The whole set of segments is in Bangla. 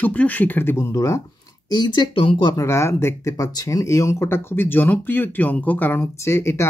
সুপ্রিয় শিক্ষার্থী বন্ধুরা, এই যে একটা অঙ্ক আপনারা দেখতে পাচ্ছেন, এই অঙ্কটা খুবই জনপ্রিয় একটি অঙ্ক, কারণ হচ্ছে এটা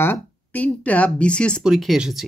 তিনটা বিসিএস পরীক্ষায় এসেছে।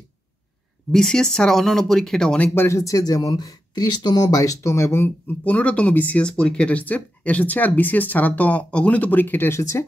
বিসিএস ছাড়া অন্যান্য পরীক্ষা এটা অনেকবার এসেছে, যেমন ত্রিশতম, বাইশতম এবং পনেরোতম বিসিএস পরীক্ষা এটা এসেছে এসেছে, আর বিসিএস ছাড়া তো অগণিত পরীক্ষা এটা এসেছে।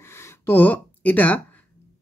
তো এটা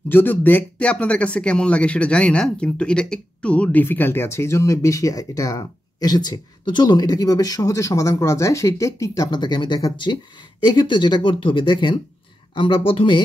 যদিও দেখতে আপনাদের কাছে কেমন লাগে সেটা জানি না, কিন্তু এটা একটু ডিফিকাল্টি আছে, এই জন্য বেশি এটা এসেছে। তো চলুন, এটা কীভাবে সহজে সমাধান করা যায়, সেই টেকনিকটা আপনাদেরকে আমি দেখাচ্ছি। এক্ষেত্রে যেটা করতে হবে, দেখেন, আমরা প্রথমে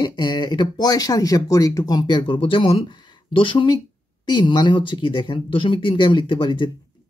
এটা পয়সার হিসাব করে একটু কম্পেয়ার করব। যেমন, দশমিক তিন মানে হচ্ছে কি, দেখেন, দশমিক তিনকে আমি লিখতে পারি যে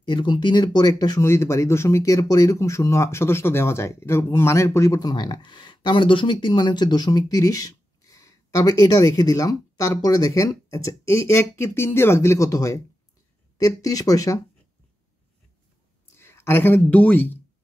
এরকম তিনের পরে একটা শূন্য দিতে পারি, দশমিকের পরে এরকম শূন্য সদস্য দেওয়া যায়, এটা মানের পরিবর্তন হয় না। তার মানে দশমিক তিন মানে হচ্ছে দশমিক তিরিশ। তারপর এটা রেখে দিলাম, তারপরে দেখেন আচ্ছা এই এককে তিন দিয়ে ভাগ দিলে কত হয়? তেত্রিশ পয়সা। আর এখানে দুই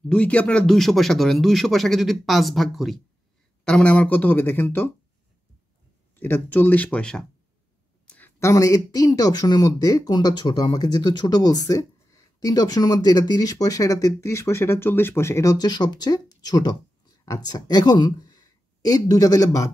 দুইকে আপনারা দুইশো পয়সা ধরেন? দুইশো পয়সাকে যদি পাঁচ ভাগ করি, তার মানে আমার কত হবে দেখেন তো? এটা চল্লিশ পয়সা। তার মানে এই তিনটা অপশনের মধ্যে কোনটা ছোট? আমাকে যেহেতু ছোট বলছে, তিনটা অপশনের মধ্যে এটা তিরিশ পয়সা, এটা তেত্রিশ পয়সা, এটা চল্লিশ পয়সা, এটা হচ্ছে সবচেয়ে ছোট। আচ্ছা এখন এই দুইটা তাহলে বাদ,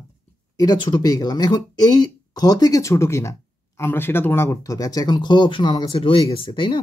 এটা ছোট পেয়ে গেলাম। এখন এই খ থেকে ছোট কিনা, আমরা সেটা তুলনা করতে হবে। আচ্ছা এখন খ অপশন আমার কাছে রয়ে গেছে, তাই না?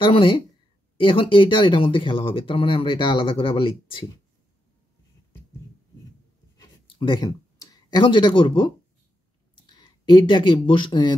তার মানে এখন এইটা আর এটার মধ্যে খেলা হবে, তার মানে আমরা এটা আলাদা করে আবার লিখছি। দেখেন, এখন যেটা করব, এইটাকে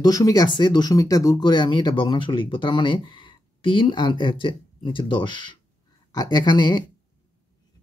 দশমিক আছে, দশমিকটা দূর করে আমি এটা ভগ্নাংশ লিখব, তার মানে তিন আর হচ্ছে নিচে দশ। আর এখানে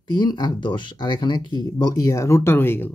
তিন আর দশ, আর এখানে কি? ইয়া, রোডটা রয়ে গেল।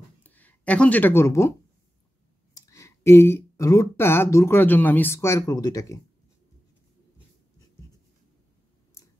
এখন যেটা করব, এই রোডটা দূর করার জন্য আমি স্কোয়ার করব দুইটাকে।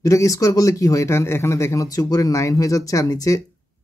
দুটাকে স্কোয়ার করলে কি হয়? এটা এখানে দেখেন হচ্ছে উপরে নাইন হয়ে যাচ্ছে আর নিচে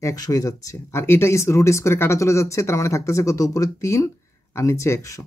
একশো হয়ে যাচ্ছে। আর এটা রুট স্কোয়ারে কাটা চলে যাচ্ছে, তার মানে থাকতেছে কত? উপরে তিন আর নিচে একশো।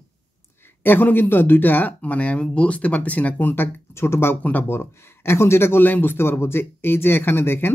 এখনও কিন্তু দুইটা মানে আমি বুঝতে পারতেছি না কোনটা ছোট বা কোনটা বড়। এখন যেটা করলে আমি বুঝতে পারব যে এই যে এখানে দেখেন,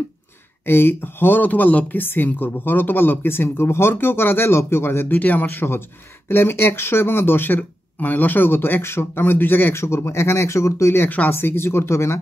এই হর অথবা লবকে সেম করব। হর অথবা লবকে সেম করব। হরকেও করা যায়, লবকেও করা যায়। দুইটাই আমার সহজ। তাহলে আমি একশো এবং দশের মানে লসাগু কত? একশো। তার মানে দুই জায়গায় একশো করব। এখানে একশো করতে হইলে একশো আশি কিছু করতে হবে না।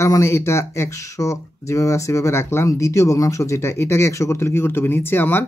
তার মানে এটা একশো যেভাবে সেভাবে রাখলাম। দ্বিতীয় ভগ্নাংশ যেটা, এটাকে একশো করতে হলে কী করতে হবে? নিচে আমার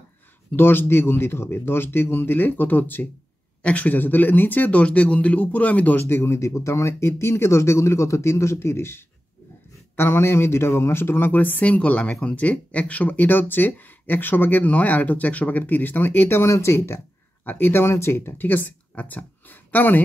দশ দিয়ে গুণ দিতে হবে। দশ দিয়ে গুণ দিলে কত হচ্ছে? একশো যাচ্ছে। তাহলে নিচে দশ দিয়ে গুণ দিলে উপরেও আমি দশ দিয়ে গুণে দিব। তার মানে এই তিনকে দশ দিয়ে গুণ দিলে কত? তিন দশে তিরিশ। তার মানে আমি দুইটা ভগ্নাংশ তুলনা করে সেম করলাম এখন যে একশো, এটা হচ্ছে একশো ভাগের নয় আর এটা হচ্ছে একশো ভাগের তিরিশ। তার মানে এটা মানে হচ্ছে এটা। আর এটা মানে হচ্ছে এটা। ঠিক আছে? আচ্ছা। তার মানে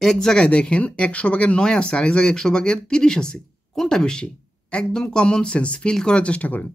এক জায়গায় দেখেন একশো ভাগের নয় আছে আর এক জায়গায় একশো ভাগের তিরিশ আছে। কোনটা বেশি? একদম কমন সেন্স ফিল করার চেষ্টা করেন।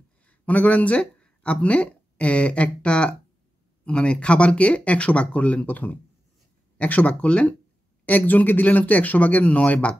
মনে করেন যে আপনি একটা মানে খাবারকে একশো ভাগ করলেন প্রথমে। একশো ভাগ করলেন, একজনকে দিলেন হচ্ছে একশো ভাগের নয় ভাগ।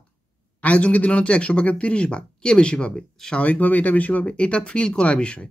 আয়োজনকে দিলেন হচ্ছে একশো ভাগের তিরিশ ভাগ। কে বেশি পাবে? স্বাভাবিকভাবে এটা বেশি পাবে। এটা ফিল করার বিষয়।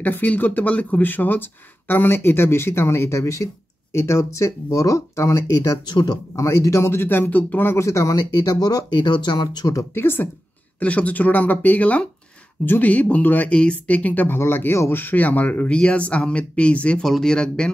এটা ফিল করতে পারলে খুবই সহজ। তার মানে এটা বেশি, তার মানে এটা বেশি। এটা হচ্ছে বড়, তার মানে এটা ছোট। আমার এই দুইটার মধ্যে যদি আমি তুলনা করছি, তার মানে এটা বড়, এটা হচ্ছে আমার ছোট, ঠিক আছে? তাহলে সবচেয়ে ছোটটা আমরা পেয়ে গেলাম। যদি বন্ধুরা এই টেকনিকটা ভালো লাগে, অবশ্যই আমার রিয়াজ আহমেদ পেজে ফলো দিয়ে রাখবেন,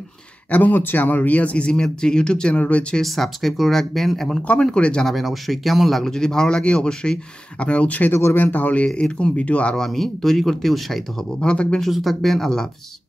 এবং হচ্ছে আমার রিয়াজ ইজিমেদ যে ইউটিউব চ্যানেল রয়েছে সাবস্ক্রাইব করে রাখবেন, এবং কমেন্ট করে জানাবেন অবশ্যই কেমন লাগল। যদি ভালো লাগে, অবশ্যই আপনারা উৎসাহিত করবেন, তাহলে এরকম ভিডিও আরও আমি তৈরি করতে উৎসাহিত হব। ভালো থাকবেন, সুস্থ থাকবেন, আল্লাহ হাফিজ।